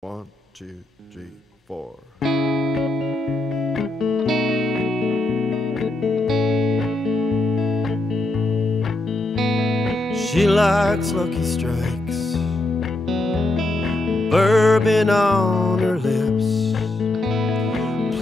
One, two, three, four. She likes lucky strikes, bourbon on her lips,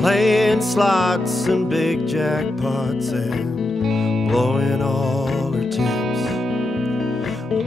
playing slots and big jackpots and blowing all her tips.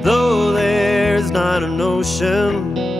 Though there's not an ocean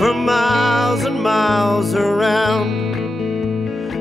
for miles and miles around.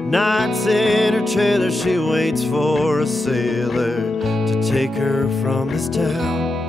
Nights in her trailer, she waits for a sailor to take her from this town.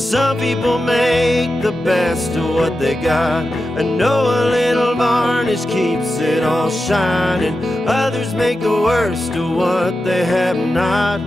Some people make the best of what they got. I know a little varnish keeps it all shining. Others make the worst of what they have not.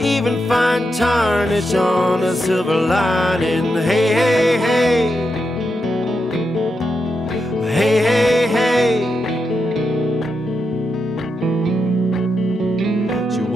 Even find tarnish on a silver lining. Hey, hey. Hey,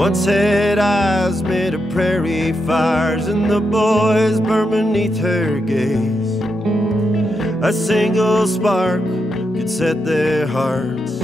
once had eyes made of prairie fires, and the boys burned beneath her gaze. A single spark could set their hearts,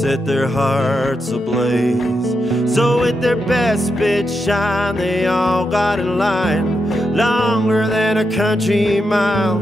set their hearts ablaze. So, with their best bit shine, they all got in line, longer than a country mile.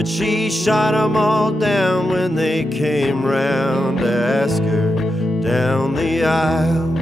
But she shot 'em all down when they came round to ask her down the aisle.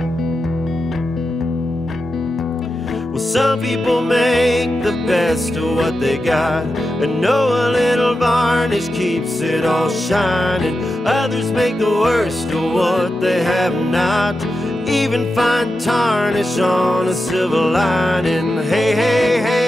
Well, some people make the best of what they got, and know a little varnish keeps it all shining. Others make the worst of what they have not. Even find tarnish on a silver lining. Hey, hey, hey. Hey,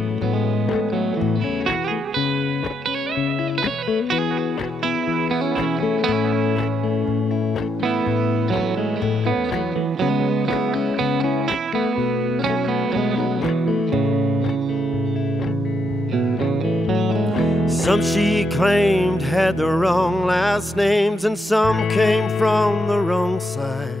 Some she claimed had the wrong last names, and some came from the wrong side.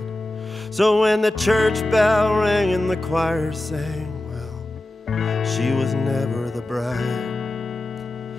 So when the church bell rang and the choir sang, well, she was never the bride.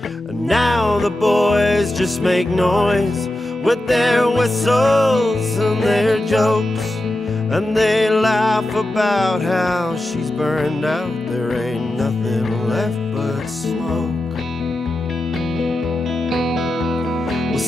And now the boys just make noise with their whistles and their jokes. And they laugh about how she's burned out. There ain't nothing left but smoke.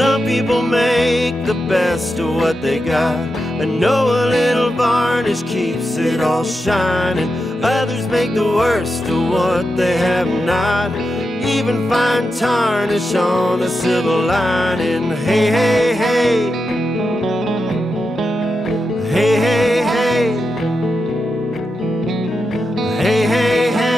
Some people make the best of what they got. And know a little varnish keeps it all shining. Others make the worst of what they have not. Even find tarnish on a silver lining. Hey, hey, hey.